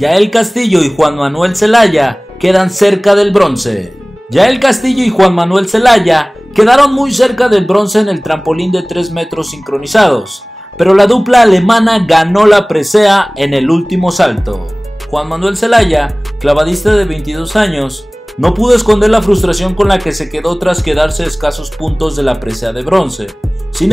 Yael Castillo y Juan Manuel Zelaya quedan cerca del bronce. Yael Castillo y Juan Manuel Zelaya quedaron muy cerca del bronce en el trampolín de 3 metros sincronizados, pero la dupla alemana ganó la presea en el último salto. Juan Manuel Zelaya, clavadista de 22 años, no pudo esconder la frustración con la que se quedó tras quedarse escasos puntos de la presea de bronce. Sin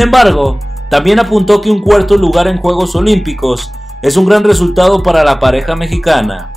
embargo, también apuntó que un cuarto lugar en Juegos Olímpicos es un gran resultado para la pareja mexicana.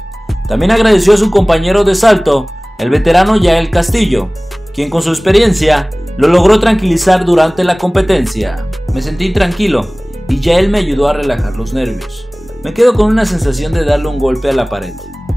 También agradeció a su compañero de salto, el veterano Yael Castillo, quien con su experiencia lo logró tranquilizar durante la competencia. Me sentí tranquilo y Yael me ayudó a relajar los nervios. Me quedo con una sensación de darle un golpe a la pared,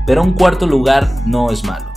pero un cuarto lugar no es malo.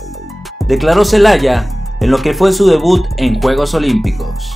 Declaró Celaya en lo que fue su debut en Juegos Olímpicos.